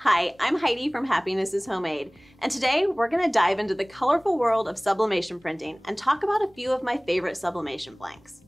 Hi, I'm Heidi from Happiness is Homemade, and today we're going to dive into the colorful world of sublimation printing and talk about a few of my favorite sublimation blanks.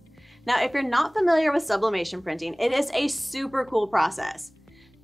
Now, if you're not familiar with sublimation printing, it is a super cool process.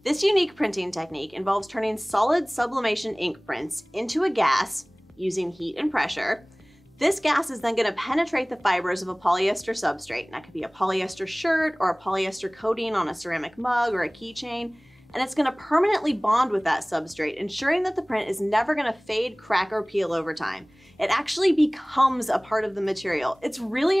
This unique printing technique involves turning solid sublimation ink prints into a gas using heat and pressure. This gas is then going to penetrate the fibers of a polyester substrate, and that could be a polyester shirt or a polyester coating on a ceramic mug or a keychain, and it's gonna permanently bond with that substrate, ensuring that the print is never gonna fade, crack, or peel over time. It actually becomes a part of the material. It's really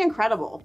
incredible.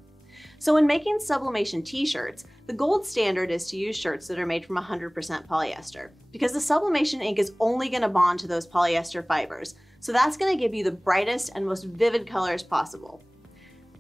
So when making sublimation t-shirts, the gold standard is to use shirts that are made from 100% polyester because the sublimation ink is only gonna bond to those polyester fibers. So that's gonna give you the brightest and most vivid colors possible.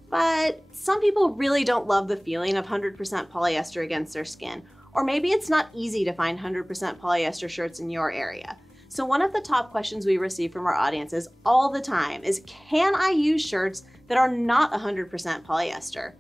But some people really don't love the feeling of 100% polyester against their skin or maybe it's not easy to find 100% polyester shirts in your area. So one of the top questions we receive from our audiences all the time is, can I use shirts that are not 100% polyester?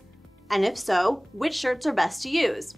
And if so, which shirts are best to use?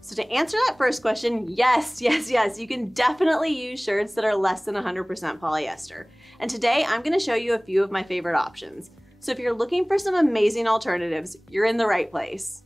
So to answer that first question, yes, yes, yes, you can definitely use shirts that are less than 100% polyester. And today I'm gonna show you a few of my favorite options. So if you're looking for some amazing alternatives, you're in the right place.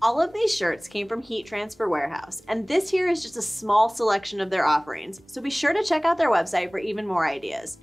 All of these shirts came from Heat Transfer Warehouse, and this here is just a small selection of their offerings, so be sure to check out their website for even more ideas.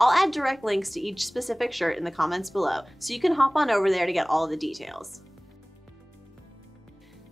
I'll add direct links to each specific shirt in the comments below, so you can hop on over there to get all the details.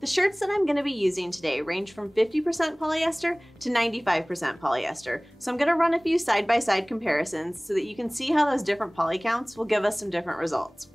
The shirts that I'm going to be using today range from 50% polyester to 95% polyester, so I'm going to run a few side-by-side -side comparisons so that you can see how those different poly counts will give us some different results.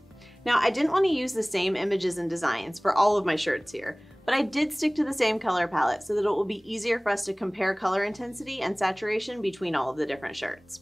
Now I didn't want to use the same images and designs for all of my shirts here, but I did stick to the same color palette so that it will be easier for us to compare color intensity and saturation between all of the different shirts.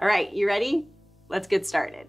All right, you ready? Let's get started.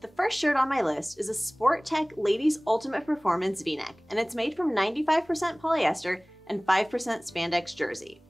The first shirt on my list is a Sport-Tek Ladies Ultimate Performance V-neck, and it's made from 95% polyester and 5% spandex jersey.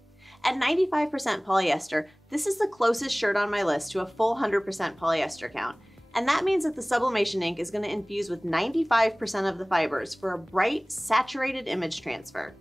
At 95% polyester, this is the closest shirt on my list to a full 100% polyester count, and that means that the sublimation ink is going to infuse with 95% of the fibers for a bright, saturated image transfer.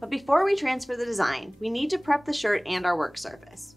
But before we transfer the design, we need to prep the shirt and our work surface.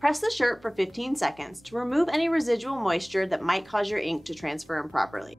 Press the shirt for 15 seconds to remove any residual moisture that might cause your ink to transfer improperly.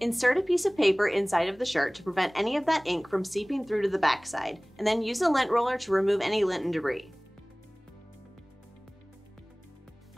Insert a piece of paper inside of the shirt to prevent any of that ink from seeping through to the backside, and then use a lint roller to remove any lint and debris.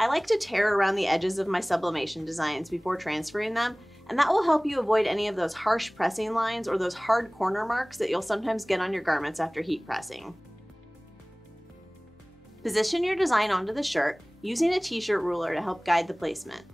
I like to tear around the edges of my sublimation designs before transferring them, and that will help you avoid any of those harsh pressing lines or those hard corner marks that you'll sometimes get on your garments after heat pressing. Position your design onto the shirt using a t-shirt ruler to help guide the placement.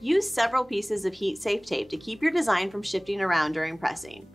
Use several pieces of heat-safe tape to keep your design from shifting around during pressing.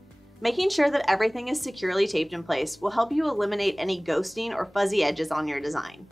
Making sure that everything is securely taped in place will help you eliminate any ghosting or fuzzy edges on your design.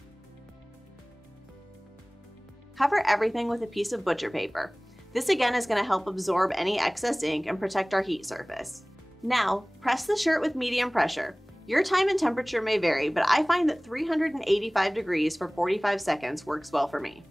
Cover everything with a piece of butcher paper. This again is going to help absorb any excess ink and protect our heat surface. Now, press the shirt with medium pressure. Your time and temperature may vary, but I find that 385 degrees for 45 seconds works well for me.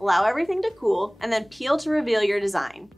Allow everything to cool and then peel to reveal your design.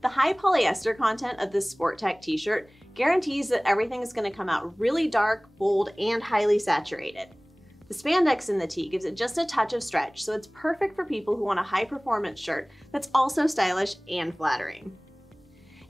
The high polyester content of this Sport-Tek t-shirt guarantees that everything is gonna come out really dark, bold, and highly saturated. The spandex in the tee gives it just a touch of stretch, so it's perfect for people who want a high performance shirt that's also stylish and flattering.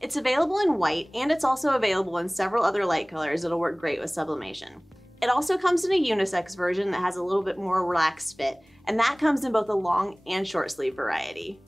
It's available in white, and it's also available in several other light colors that'll work great with sublimation. It also comes in a unisex version that has a little bit more relaxed fit, and that comes in both a long and short sleeve variety.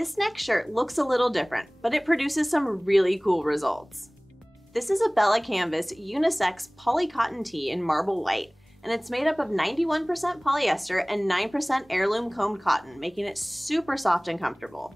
This next shirt looks a little different, but it produces some really cool results. This is a Bella Canvas unisex poly cotton tee in marble white, and it's made up of 91% polyester and 9% heirloom combed cotton, making it super soft and comfortable.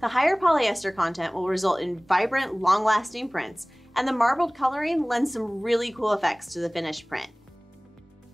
The higher polyester content will result in vibrant, long-lasting prints, and the marbled coloring lends some really cool effects to the finished print.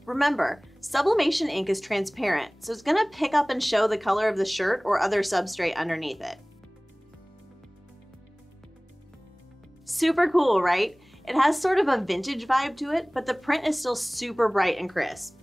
Remember, sublimation ink is transparent, so it's gonna pick up and show the color of the shirt or other substrate underneath it. Super cool, right? It has sort of a vintage vibe to it, but the print is still super bright and crisp.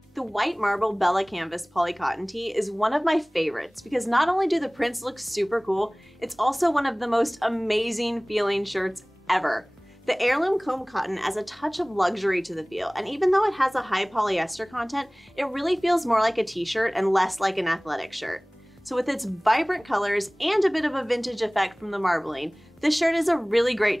The white marble Bella Canvas poly cotton tee is one of my favorites because not only do the prints look super cool, it's also one of the most amazing feeling shirts ever. The heirloom comb cotton adds a touch of luxury to the feel, and even though it has a high polyester content, it really feels more like a t-shirt and less like an athletic shirt. So with its vibrant colors and a bit of a vintage effect from the marbling, this shirt is a really great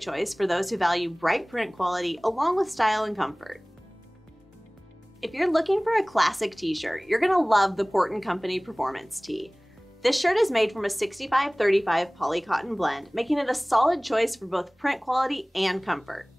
choice for those who value bright print quality along with style and comfort. If you're looking for a classic t-shirt, you're gonna love the Port & Company Performance Tee. This shirt is made from a 65-35 poly cotton blend, making it a solid choice for both print quality and comfort.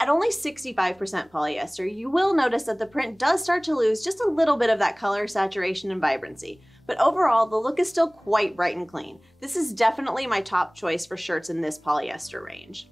At only 65% polyester, you will notice that the print does start to lose just a little bit of that color, saturation, and vibrancy, but overall, the look is still quite bright and clean. This is definitely my top choice for shirts in this polyester range.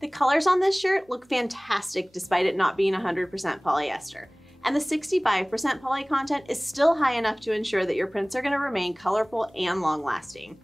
The colors on this shirt look fantastic despite it not being 100% polyester. And the 65% poly content is still high enough to ensure that your prints are gonna remain colorful and long lasting.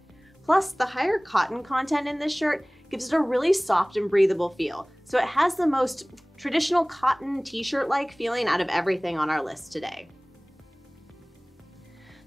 Plus, the higher cotton content in this shirt gives it a really soft and breathable feel. So it has the most traditional cotton t-shirt-like feeling out of everything on our list today.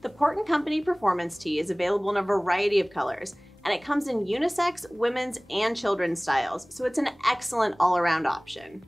The Port & Company Performance Tee is available in a variety of colors, and it comes in unisex, women's, and children's styles, so it's an excellent all-around option.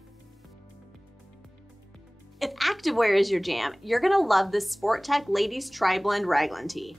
If activewear is your jam, you're gonna love this Sport-Tek Ladies Tri-Blend Raglan Tee.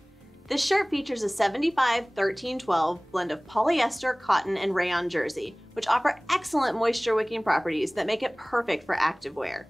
This shirt features a 75-13-12 blend of polyester, cotton, and rayon jersey, which offer excellent moisture wicking properties that make it perfect for activewear.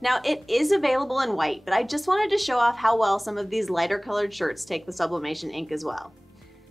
Now it is available in white, but I just wanted to show off how well some of these lighter colored shirts take the sublimation ink as well.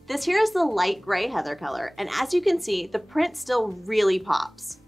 This here is the light gray heather color, and as you can see, the print still really pops.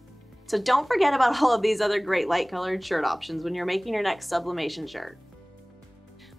So don't forget about all of these other great light colored shirt options when you're making your next sublimation shirt.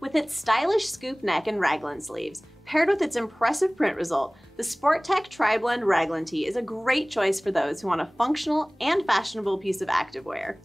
With its stylish scoop neck and raglan sleeves, paired with its impressive print result, the Sport-Tek Tri-Blend Raglan Tee is a great choice for those who want a functional and fashionable piece of activewear.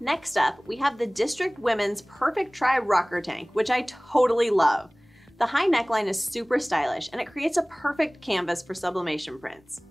Next up, we have the District Women's Perfect Tri Rocker Tank, which I totally love. The high neckline is super stylish and it creates a perfect canvas for sublimation prints.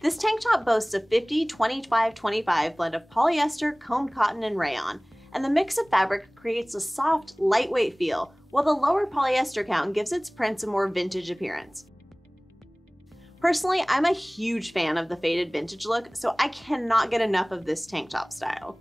This tank top boasts a 50-25-25 blend of polyester, combed cotton, and rayon, and the mix of fabric creates a soft, lightweight feel, while the lower polyester count gives its prints a more vintage appearance. Personally, I'm a huge fan of the faded vintage look, so I cannot get enough of this tank top style.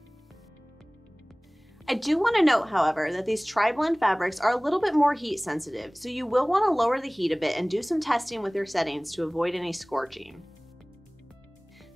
I do want to note, however, that these tri-blend fabrics are a little bit more heat sensitive, so you will want to lower the heat a bit and do some testing with your settings to avoid any scorching.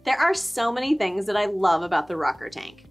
There are so many things that I love about the rocker tank.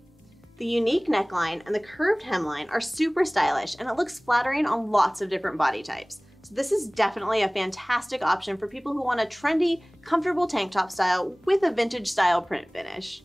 The unique neckline and the curved hemline are super stylish and it looks flattering on lots of different body types. So this is definitely a fantastic option for people who want a trendy, comfortable tank top style with a vintage style print finish.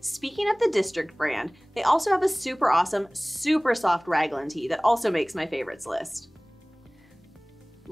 Speaking of the District brand, they also have a super awesome, super soft raglan tee that also makes my favorites list.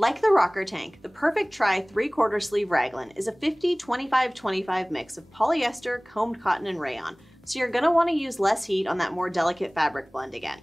Like the rocker tank, the Perfect Tri 3 quarter sleeve raglan is a 50-25-25 mix of polyester, combed cotton, and rayon, so you're gonna wanna use less heat on that more delicate fabric blend again.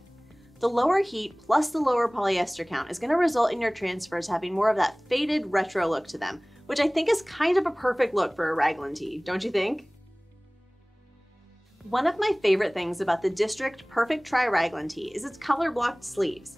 The lower heat plus the lower polyester count is gonna result in your transfers having more of that faded retro look to them, which I think is kind of a perfect look for a raglan tee, don't you think? One of my favorite things about the District Perfect Tri Raglan tee is its color blocked sleeves.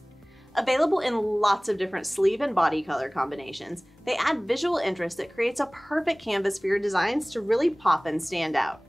Available in lots of different sleeve and body color combinations, they add visual interest that creates a perfect canvas for your designs to really pop and stand out.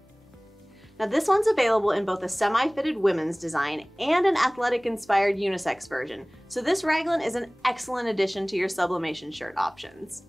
Now this one's available in both a semi-fitted women's design and an athletic-inspired unisex version, so this raglan is an excellent addition to your sublimation shirt options.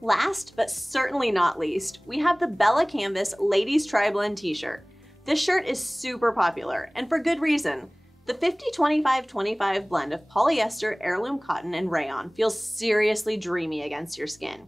Last, but certainly not least, we have the Bella Canvas Ladies Tri-Blend t-shirt. This shirt is super popular, and for good reason. The 50-25-25 blend of polyester, heirloom cotton, and rayon feels seriously dreamy against your skin.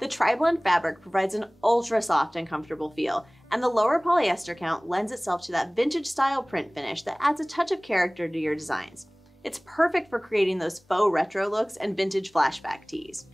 The tri-blend fabric provides an ultra soft and comfortable feel, and the lower polyester count lends itself to that vintage style print finish that adds a touch of character to your designs. It's perfect for creating those faux retro looks and vintage flashback tees.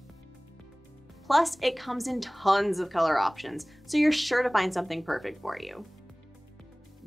Plus, it comes in tons of color options, so you're sure to find something perfect for you.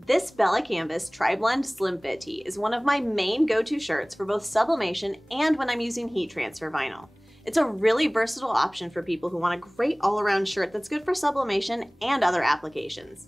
This Bella Canvas Tri-Blend Slim Fit Tee is one of my main go-to shirts for both sublimation and when I'm using heat transfer vinyl. It's a really versatile option for people who want a great all-around shirt that's good for sublimation and other applications.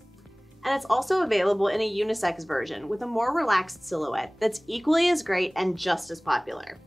And it's also available in a unisex version with a more relaxed silhouette that's equally as great and just as popular.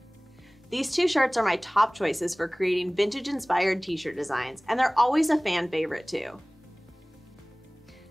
These two shirts are my top choices for creating vintage-inspired t-shirt designs, and they're always a fan favorite too.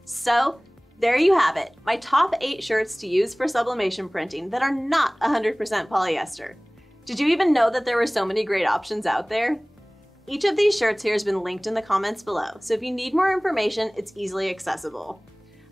So, there you have it, my top 8 shirts to use for sublimation printing that are not 100% polyester. Did you even know that there were so many great options out there? Each of these shirts here has been linked in the comments below, so if you need more information, it's easily accessible.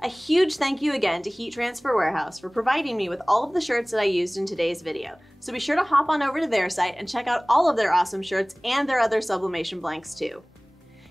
A huge thank you again to Heat Transfer Warehouse for providing me with all of the shirts that I used in today's video. So be sure to hop on over to their site and check out all of their awesome shirts and their other sublimation blanks too.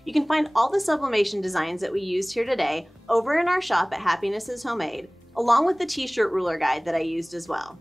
You can find all the sublimation designs that we used here today over in our shop at Happiness is Homemade, along with the t-shirt ruler guide that I used as well.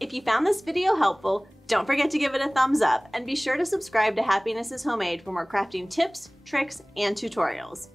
If you found this video helpful, don't forget to give it a thumbs up and be sure to subscribe to Happiness is Homemade for more crafting tips, tricks, and tutorials.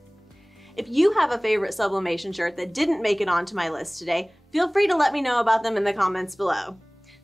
If you have a favorite sublimation shirt that didn't make it onto my list today, feel free to let me know about them in the comments below.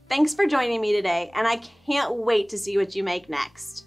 Thanks for joining me today, and I can't wait to see what you make next.